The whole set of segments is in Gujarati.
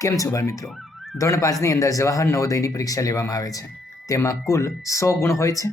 કેમ છો બાળ મિત્રો? ધોરણ પાંચની અંદર જવાહર નવોદયની પરીક્ષા લેવામાં આવે છે. તેમાં કુલ સો ગુણ હોય છે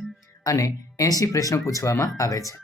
અને એંશી પ્રશ્નો પૂછવામાં આવે છે.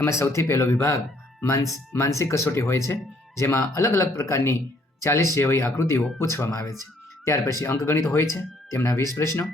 એમાં સૌથી પહેલો વિભાગ માનસ, માનસિક કસોટી હોય છે, જેમાં અલગ અલગ પ્રકારની ચાલીસ જેવી આકૃતિઓ પૂછવામાં આવે છે. ત્યાર પછી અંકગણિત હોય છે, તેમના વીસ પ્રશ્નો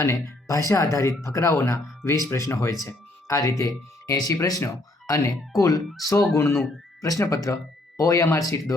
અને ભાષા આધારિત ફકરાઓના વીસ પ્રશ્નો હોય છે. આ રીતે એંશી પ્રશ્નો અને કુલ સો ગુણનું પ્રશ્નપત્ર ઓએમઆર શીટ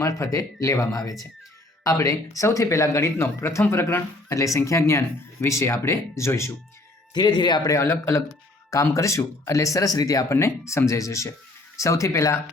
મારફતે લેવામાં આવે છે. આપણે સૌથી પહેલાં ગણિતનો પ્રથમ પ્રકરણ, એટલે સંખ્યા જ્ઞાન વિશે આપણે જોઈશું. ધીરે ધીરે આપણે અલગ અલગ કામ કરીશું, એટલે સરસ રીતે આપણને સમજાઈ જશે. સૌથી પહેલાં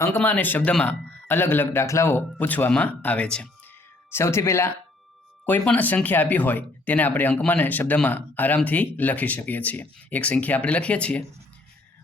અંકમાં અને શબ્દમાં અલગ અલગ દાખલાઓ પૂછવામાં આવે છે. સૌથી પહેલાં કોઈ પણ સંખ્યા આપી હોય, તેને આપણે અંકમાં અને શબ્દમાં આરામથી લખી શકીએ છીએ. એક સંખ્યા આપણે લખીએ છીએ.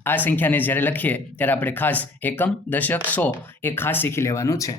આ સંખ્યાને જ્યારે લખીએ, ત્યારે આપણે ખાસ એકમ, દશક, સો એ ખાસ શીખી લેવાનું છે.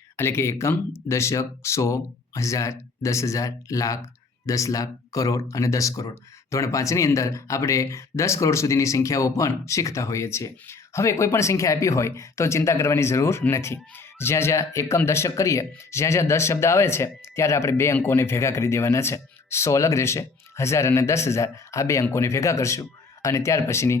એટલે કે એકમ, દશક, સો, હજાર, દસ હજાર, લાખ, દસ લાખ, કરોડ અને દસ કરોડ. ધોરણ પાંચની અંદર આપણે દસ કરોડ સુધીની સંખ્યાઓ પણ શીખતા હોઈએ છીએ. હવે કોઈ પણ સંખ્યા આપી હોય તો ચિંતા કરવાની જરૂર નથી. જ્યાં જ્યાં એકમ દશક કરીએ, જ્યાં જ્યાં દસ શબ્દ આવે છે, ત્યારે આપણે બે અંકોને ભેગા કરી દેવાના છે. સો અલગ રહેશે, હજાર અને દસ હજાર, આ બે અંકોને ભેગા કરશું. અને ત્યાર પછીની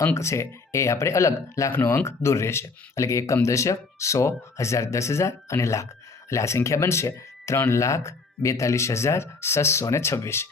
અંક છે એ આપણે અલગ લાખનો અંક દૂર રહેશે. એટલે કે એકમ દશક સો, હજાર, દસ હજાર અને લાખ. એટલે આ સંખ્યા બનશે ત્રણ લાખ, બેતાલીસ હજાર, છસો ને છવ્વીસ.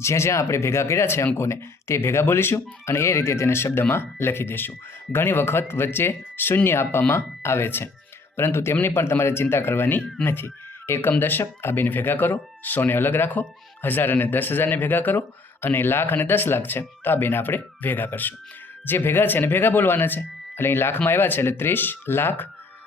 જ્યાં જ્યાં આપણે ભેગા કર્યા છે અંકોને તે ભેગા બોલીશું અને એ રીતે તેને શબ્દમાં લખી દઈશું. ઘણી વખત વચ્ચે શૂન્ય આપવામાં આવે છે. પરંતુ તેમની પણ તમારે ચિંતા કરવાની નથી. એકમ દશક આ બેને ભેગા કરો, સોને અલગ રાખો, હજાર અને દસ હજારને ભેગા કરો અને લાખ અને દસ લાખ છે, તો આ બેને આપણે ભેગા કરશું. જે ભેગા છે એને ભેગા બોલવાના છે. એટલે અહીં લાખમાં આવ્યા છે, એટલે ત્રીસ લાખ.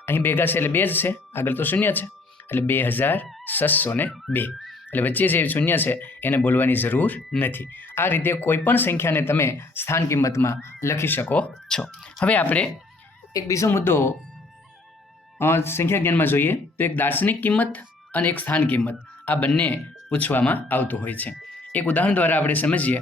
અહીં ભેગા છે એટલે બે જ છે. આગળ તો શૂન્ય છે. એટલે બે હજાર છસો ને બે. એટલે વચ્ચે જે શૂન્ય છે, એને બોલવાની જરૂર નથી. આ રીતે કોઈ પણ સંખ્યાને તમે સ્થાન કિંમતમાં લખી શકો છો. હવે આપણે એક બીજો મુદ્દો સંખ્યા જ્ઞાનમાં જોઈએ. તો એક દાર્શનિક કિંમત અને એક સ્થાન કિંમત. આ બંને પૂછવામાં આવતું હોય છે. એક ઉદાહરણ દ્વારા આપણે સમજીએ.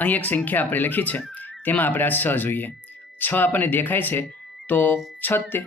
અહીં એક સંખ્યા આપણે લખી છે. તેમાં આપણે આ છ જોઈએ. છ આપણને દેખાય છે, તો છ તે.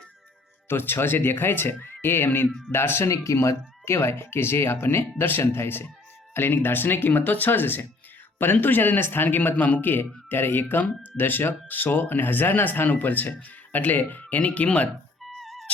તો છ જે દેખાય છે, એ એમની દાર્શનિક કિંમત કહેવાય કે જે આપણને દર્શન થાય છે. એટલે એની દાર્શનિક કિંમત તો છ જ છે પરંતુ જ્યારે એને સ્થાન કિંમતમાં મૂકીએ, ત્યારે એકમ, દશક, સો અને હજારના સ્થાન ઉપર છે. એટલે એની કિંમત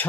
છ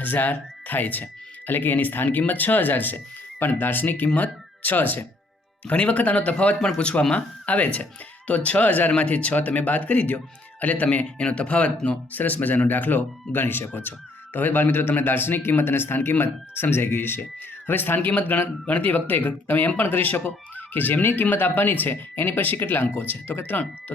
હજાર થાય છે. એટલે કે એની સ્થાન કિંમત છ હજાર છે. પણ દાર્શનિક કિંમત છ છે. ઘણી વખત આનો તફાવત પણ પૂછવામાં આવે છે. તો છ હજારમાંથી છ તમે બાદ કરી દો એટલે તમે એનો તફાવતનો સરસ મજાનો દાખલો ગણી શકો છો. તો હવે બાળમિત્રો, તમને દાર્શનિક કિંમત અને સ્થાન કિંમત સમજાઈ ગઈ છે. હવે સ્થાન કિંમત ગણ- ગણતી વખતે તમે એમ પણ કરી શકો કે જેમની કિંમત આપવાની છે, એની પછી કેટલા અંકો છે? તો કે ત્રણ, તો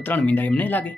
ત્રણ મીંડા એમને લાગે.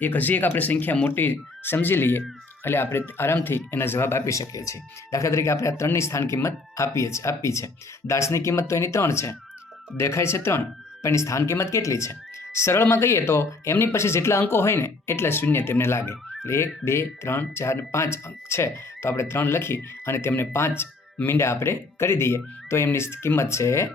એક હજી એક આપણે સંખ્યા મોટી સમજી લઈએ, એટલે આપણે આરામથી એના જવાબ આપી શકીએ છીએ. દાખલા તરીકે આપણે આ ત્રણની સ્થાન કિંમત આપીએ છીએ આપી છે. દાર્શનિક કિંમત તો એની ત્રણ છે. દેખાય છે ત્રણ, પણ એની સ્થાન કિંમત કેટલી છે? સરળમાં કહીએ તો એમની પછી જેટલા અંકો હોય ને, એટલા શૂન્ય તેમને લાગે. એટલે એક, બે, ત્રણ, ચાર, પાંચ અંક છે. તો આપણે ત્રણ લખી અને તેમને પાંચ મીંડા આપણે કરી દઈએ. તો એમની કિંમત છે એ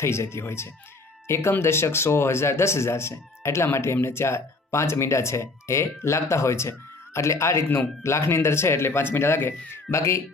થઈ જતી હોય છે. એકમ દશક સો હજાર, દસ હજાર છે. એટલા માટે એમને ચાર પાંચ મીંડા છે એ લાગતા હોય છે. એટલે આ રીતનું લાખની અંદર છે એટલે પાંચ મીંડા લાગે. બાકી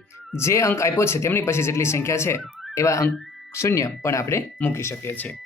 જે અંક આપ્યો છે તેમની પછી જેટલી સંખ્યા છે, એવા અંક શૂન્ય પણ આપણે મૂકી શકીએ છીએ.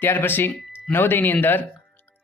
ત્યાર પછી નવોદયની અંદર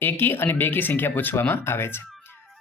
એકી અને બેકી સંખ્યા પૂછવામાં આવે છે.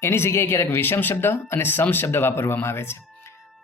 એની જગ્યાએ ક્યારેક વિષમ શબ્દ અને સમ શબ્દ વાપરવામાં આવે છે.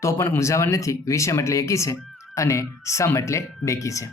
તો પણ મૂંઝાવણ નથી, વિષમ એટલે એકી છે અને સમ એટલે બેકી છે.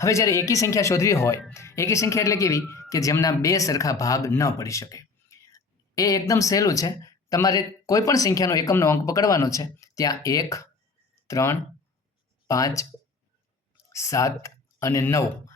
હવે જ્યારે એકી સંખ્યા શોધવી હોય, એકી સંખ્યા એટલે કેવી કે જેમના બે સરખા ભાગ ન પડી શકે. એ એકદમ સહેલું છે. તમારે કોઈ પણ સંખ્યાનો એકમનો અંક પકડવાનો છે. ત્યાં એક, ત્રણ, પાંચ સાત અને નવ.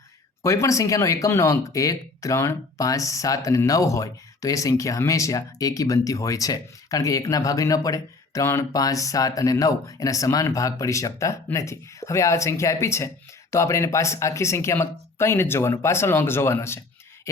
કોઈ પણ સંખ્યાનો એકમનો અંક એક, ત્રણ, પાંચ, સાત અને નવ હોય, તો એ સંખ્યા હંમેશા એકી બનતી હોય છે. કારણ કે એકના ભાગે ન પડે. ત્રણ, પાંચ, સાત અને નવ એના સમાન ભાગ પડી શકતા નથી. હવે આ સંખ્યા આપી છે. તો આપણે એને પાસ આખી સંખ્યામાં કંઈ નથી જોવાનું. પાછળનો અંક જોવાનો છે.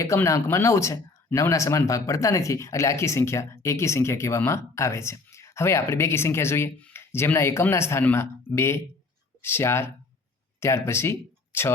એકમના અંકમાં નવ છે. નવના સમાન ભાગ પડતા નથી, એટલે આખી સંખ્યા એકી સંખ્યા કહેવામાં આવે છે. હવે આપણે બેકી સંખ્યા જોઈએ. જેમના એકમના સ્થાનમાં બે, ચાર ત્યાર પછી છ,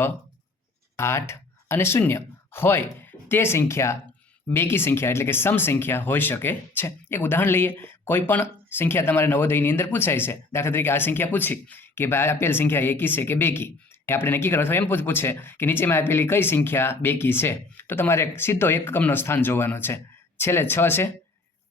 આઠ અને શૂન્ય હોય તે સંખ્યા, બેકી સંખ્યા એટલે કે સમ સંખ્યા હોઈ શકે છે. એક ઉદાહરણ લઈએ. કોઈ પણ સંખ્યા તમારે નવોદયની અંદર પૂછાય છે. દાખલા તરીકે આ સંખ્યા પૂછી કે ભાઈ આપેલ સંખ્યા એકી છે કે બેકી? એ આપણે નક્કી કરો અથવા એમ પૂછ- કે નીચેમાં આપેલી કઈ સંખ્યા બેકી છે? તો તમારે સીધો એકમનો સ્થાન જોવાનો છે. છેલ્લે છ છે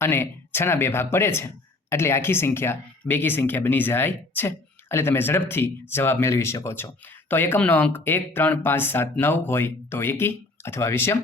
અને છના બે ભાગ પડે છે. એટલે આખી સંખ્યા બેકી સંખ્યા બની જાય છે. એટલે તમે ઝડપથી જવાબ મેળવી શકો છો. તો એકમનો અંક એક, ત્રણ, પાંચ, સાત, નવ હોય તો એકી અથવા વિષમ.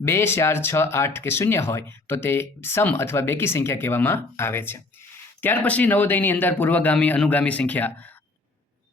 બે, ચાર, છ, આઠ કે શૂન્ય હોય તો તે સમ અથવા બેકી સંખ્યા કહેવામાં આવે છે. ત્યાર પછી નવોદયની અંદર પૂર્વગામી, અનુગામી સંખ્યા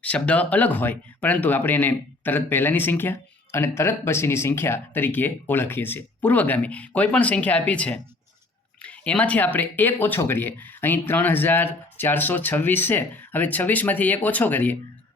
શબ્દ અલગ હોય, પરંતુ આપણે એને તરત પહેલાંની સંખ્યા અને તરત પછીની સંખ્યા તરીકે ઓળખીએ છીએ. પૂર્વગામી, કોઈ પણ સંખ્યા આપી છે, એમાંથી આપણે એક ઓછો કરીએ. અહીં ત્રણ હજાર ચારસો છવ્વીસ છે. હવે છવ્વીસમાંથી એક ઓછો કરીએ,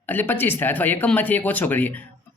એટલે પચીસ થાય અથવા એકમમાંથી એક ઓછો કરીએ,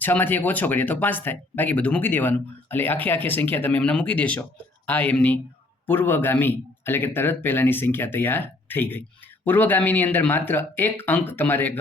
છમાંથી એક ઓછો કરીએ તો પાંચ થાય. બાકી બધું મૂકી દેવાનું. એટલે આખી આખી સંખ્યા તમે એમને મૂકી દેશો. આ એમની પૂર્વગામી, એટલે કે તરત પહેલાંની સંખ્યા તૈયાર થઈ ગઈ. પૂર્વગામીની અંદર માત્ર એક અંક તમારે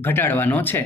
ઘટાડવાનો છે.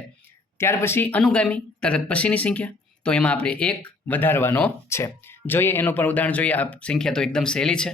ત્યાર પછી અનુગામી, તરત પછીની સંખ્યા. તો એમાં આપણે એક વધારવાનો છે. જોઈએ એનું પણ ઉદાહરણ જોઈએ. આ સંખ્યા તો એકદમ સહેલી છે.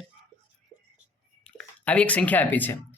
આવી એક સંખ્યા આપી છે.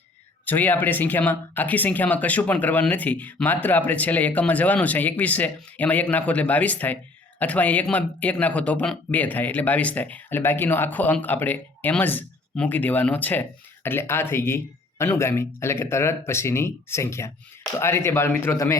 જોઈએ આપણે સંખ્યામાં, આખી સંખ્યામાં કશું પણ કરવાનું નથી. માત્ર આપણે છેલ્લે એકમમાં જવાનું છે, એકવીસ છે, એમાં એક નાખો એટલે બાવીસ થાય. અથવા એકમાં એક નાખો તો પણ બે થાય, એટલે બાવીસ થાય. એટલે બાકીનો આખો અંક આપણે એમ જ મૂકી દેવાનો છે. એટલે આ થઈ ગઈ અનુગામી, એટલે કે તરત પછીની સંખ્યા. તો આ રીતે બાળમિત્રો તમે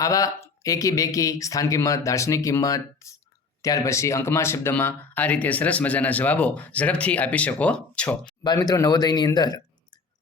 આવા એકી બેકી સ્થાન કિંમત, દાર્શનિક કિંમત, ત્યાર પછી અંકમાં, શબ્દમાં આ રીતે સરસ મજાના જવાબો ઝડપથી આપી શકો છો. બાળમિત્રો, નવોદયની અંદર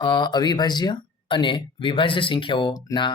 અવિભાજ્ય અને વિભાજ્ય સંખ્યાઓના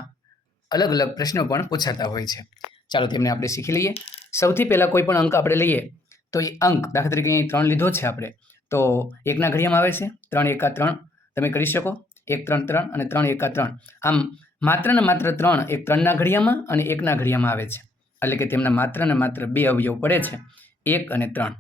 અલગ અલગ પ્રશ્નો પણ પૂછાતા હોય છે. ચાલો તેમને આપણે શીખી લઈએ. સૌથી પહેલાં કોઈ પણ અંક આપણે લઈએ, તો એ અંક દાખલા તરીકે અહીં ત્રણ લીધો છે આપણે. તો એકના ઘડિયામાં આવે છે, ત્રણ એકા ત્રણ, તમે કરી શકો. એક ત્રણ ત્રણ અને ત્રણ એકા ત્રણ. આમ માત્ર ને માત્ર ત્રણ એક ત્રણના ઘડિયામાં અને એકના ઘડિયામાં આવે છે. એટલે કે તેમના માત્ર ને માત્ર બે અવયવ પડે છે, એક અને ત્રણ.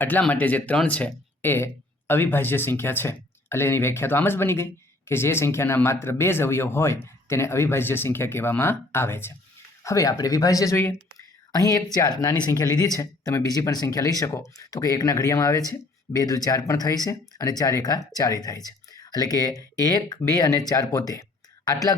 એટલા માટે જે ત્રણ છે, એ અવિભાજ્ય સંખ્યા છે. એટલે એની વ્યાખ્યા તો આમ જ બની ગઈ કે જે સંખ્યાના માત્ર બે જ અવયવ હોય તેને અવિભાજ્ય સંખ્યા કહેવામાં આવે છે. હવે આપણે વિભાજ્ય જોઈએ. અહીં એક ચાર નાની સંખ્યા લીધી છે. તમે બીજી પણ સંખ્યા લઈ શકો. તો કે એકના ઘડિયામાં આવે છે. બે દુ ચાર પણ થાય છે અને ચાર એકા ચારે થાય છે. એટલે કે એક, બે અને ચાર પોતે આટલા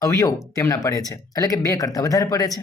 અવયવ તેમના પડે છે. એટલે કે બે કરતાં વધારે પડે છે.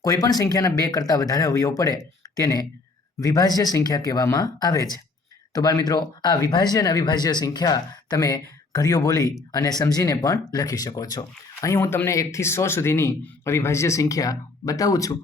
કોઈ પણ સંખ્યાના બે કરતાં વધારે અવયવ પડે તેને વિભાજ્ય સંખ્યા કહેવામાં આવે છે. તો બાળ મિત્રો, આ વિભાજ્ય અને અવિભાજ્ય સંખ્યા તમે ઘડીઓ બોલી અને સમજીને પણ લખી શકો છો. અહીં હું તમને એકથી સો સુધીની અવિભાજ્ય સંખ્યા બતાવું છું.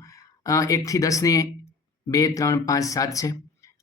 એકથી દસની બે, ત્રણ, પાંચ, સાત છે.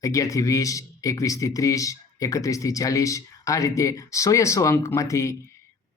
અગિયારથી વીસ, એકવીસથી ત્રીસ, એકત્રીસથી ચાલીસ. આ રીતે સોએ સો અંકમાંથી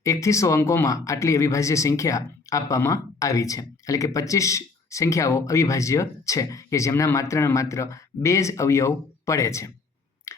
એકથી સો અંકોમાં આટલી અવિભાજ્ય સંખ્યા આપવામાં આવી છે. એટલે કે પચીસ સંખ્યાઓ અવિભાજ્ય છે, કે જેમના માત્ર ને માત્ર બે જ અવયવ પડે છે.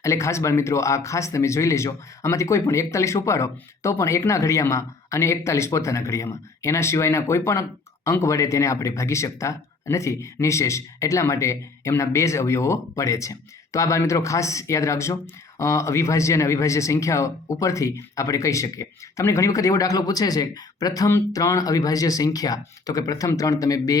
એટલે ખાસ બાળ મિત્રો, આ ખાસ તમે જોઈ લેજો. આમાંથી કોઈ પણ એકતાલીસ ઉપાડો, તો પણ એકના ઘડિયામાં અને એકતાલીસ પોતાના ઘડિયામાં. એના સિવાયના કોઈ પણ અંક વડે તેને આપણે ભાગી શકતા નથી. નિશેષ એટલા માટે એમના બે જ અવયવો પડે છે. તો આ બાળ મિત્રો ખાસ યાદ રાખજો. અવિભાજ્ય અને અવિભાજ્ય સંખ્યા ઉપરથી આપણે કહી શકીએ. તમને ઘણી વખત એવો દાખલો પૂછે છે, પ્રથમ ત્રણ અવિભાજ્ય સંખ્યા, તો કે પ્રથમ ત્રણ તમે બે,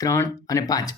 ત્રણ અને પાંચ.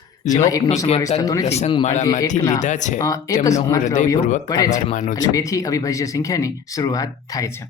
એકનો સમાવેશ થતો નથી પ્રસંગમાળામાંથી લીધા છે એકના, અ, એક જ તેમનો હું હૃદયપૂર્વક આભાર માનું છું. બેથી અવિભાજ્ય સંખ્યાની શરૂઆત થાય છે.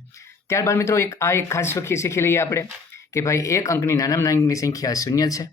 ત્યારબાદ મિત્રો એક આ એક ખાસ શીખી લઈએ આપણે કે ભાઈ એક અંકની નાનામાં નાની સંખ્યા શૂન્ય છે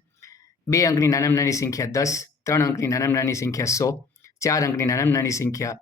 બે અંકની નાનામાં નાની સંખ્યા દસ ત્રણ અંકની નાનામાં નાની સંખ્યા સો ચાર અંકની નાનામાં નાની સંખ્યા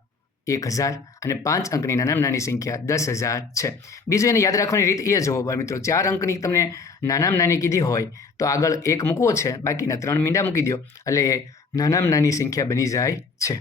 એક હજાર અને પાંચ અંકની નાનામાં નાની સંખ્યા દસ હજાર છે. બીજું એને યાદ રાખવાની રીત એ જુઓ હોય મિત્રો, ચાર અંકની તમને નાનામાં નાની કીધી હોય તો આગળ એક મૂકવો છે, બાકીના ત્રણ મીંડા મૂકી દો એટલે એ નાનામાં નાની સંખ્યા બની જાય છે.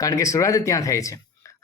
કારણ કે શરૂઆત ત્યાં થાય છે.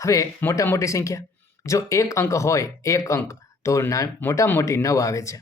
હવે મોટા મોટી સંખ્યા. જો એક અંક હોય, એક અંક, તો ના મોટામાં મોટી નવ આવે છે.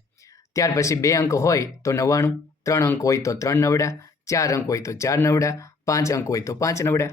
ત્યાર પછી બે અંક હોય તો નવ્વાણું, ત્રણ અંક હોય તો ત્રણ નવડા, ચાર અંક હોય તો ચાર નવડા, પાંચ અંક હોય તો પાંચ નવડા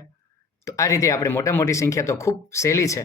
તો આ રીતે આપણે મોટા મોટી સંખ્યા તો ખૂબ સહેલી છે.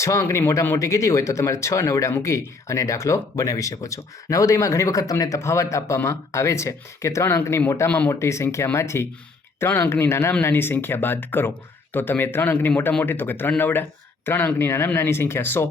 છ અંકની મોટા મોટી કીધી હોય તો તમારે છ નવડા મૂકી અને દાખલો બનાવી શકો છો. નવોદયમાં ઘણી વખત તમને તફાવત આપવામાં આવે છે કે ત્રણ અંકની મોટામાં મોટી સંખ્યામાંથી ત્રણ અંકની નાનામાં નાની સંખ્યા બાદ કરો. તો તમે ત્રણ અંકની મોટા મોટી તો કે ત્રણ નવડા, ત્રણ અંકની નાનામાં નાની સંખ્યા સો.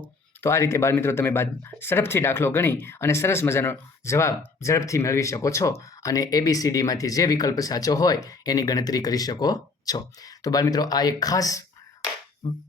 તો આ રીતે બાળમિત્રો તમે બાદ ઝડપથી દાખલો ગણી અને સરસ મજાનો જવાબ ઝડપથી મેળવી શકો છો. અને એબીસીડીમાંથી જે વિકલ્પ સાચો હોય એની ગણતરી કરી શકો છો. તો બાળ મિત્રો, આ એક ખાસ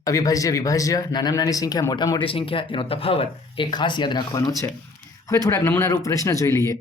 અવિભાજ્ય, વિભાજ્ય, નાનામાં નાની સંખ્યા, મોટા મોટી સંખ્યા, તેનો તફાવત એ ખાસ યાદ રાખવાનો છે. હવે થોડાક નમૂનારૂપ પ્રશ્ન જોઈ લઈએ.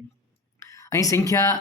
અહીં સંખ્યા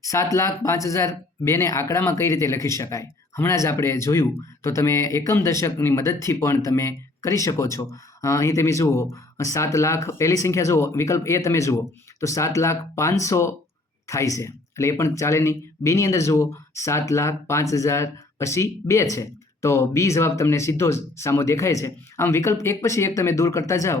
સાત લાખ પાંચ હજાર બેને આંકડામાં કઈ રીતે લખી શકાય? હમણાં જ આપણે જોયું. તો તમે એકમ દશકની મદદથી પણ તમે કરી શકો છો. અહીં તમે જુઓ, સાત લાખ, પહેલી સંખ્યા જુઓ, વિકલ્પ એ તમે જુઓ. તો સાત લાખ પાંચસો થાય છે. એટલે એ પણ ચાલે નહીં. બેની અંદર જુઓ, સાત લાખ પાંચ હજાર પછી બે છે. તો બી જવાબ તમને સીધો જ સામો દેખાય છે. આમ વિકલ્પ એક પછી એક તમે દૂર કરતા જાઓ,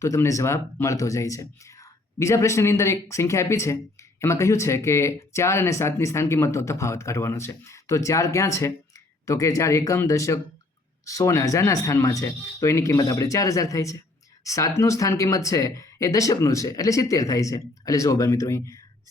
તો તમને જવાબ મળતો જાય છે. બીજા પ્રશ્નની અંદર એક સંખ્યા આપી છે. એમાં કહ્યું છે કે ચાર અને સાતની સ્થાન કિંમતનો તફાવત કાઢવાનો છે. તો ચાર ક્યાં છે? તો કે ચાર એકમ દશક સો અને હજારના સ્થાનમાં છે. તો એની કિંમત આપણે ચાર હજાર થાય છે. સાતનું સ્થાન કિંમત છે એ દશકનું છે, એટલે સિત્તેર થાય છે. એટલે જુઓ ભાઈ મિત્રો અહીં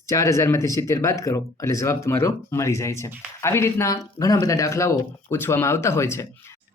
ચાર હજારમાંથી સિત્તેર બાદ કરો એટલે જવાબ તમારો મળી જાય છે. આવી રીતના ઘણા બધા દાખલાઓ પૂછવામાં આવતા હોય છે.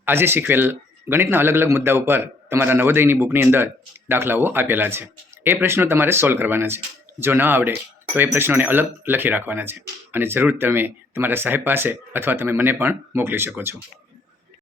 આજે શીખવેલ ગણિતના અલગ અલગ મુદ્દા ઉપર તમારા નવોદયની બુકની અંદર દાખલાઓ આપેલા છે. એ પ્રશ્નો તમારે સોલ્વ કરવાના છે. જો ન આવડે તો એ પ્રશ્નોને અલગ લખી રાખવાના છે. અને જરૂર તમે તમારા સાહેબ પાસે અથવા તમે મને પણ મોકલી શકો છો.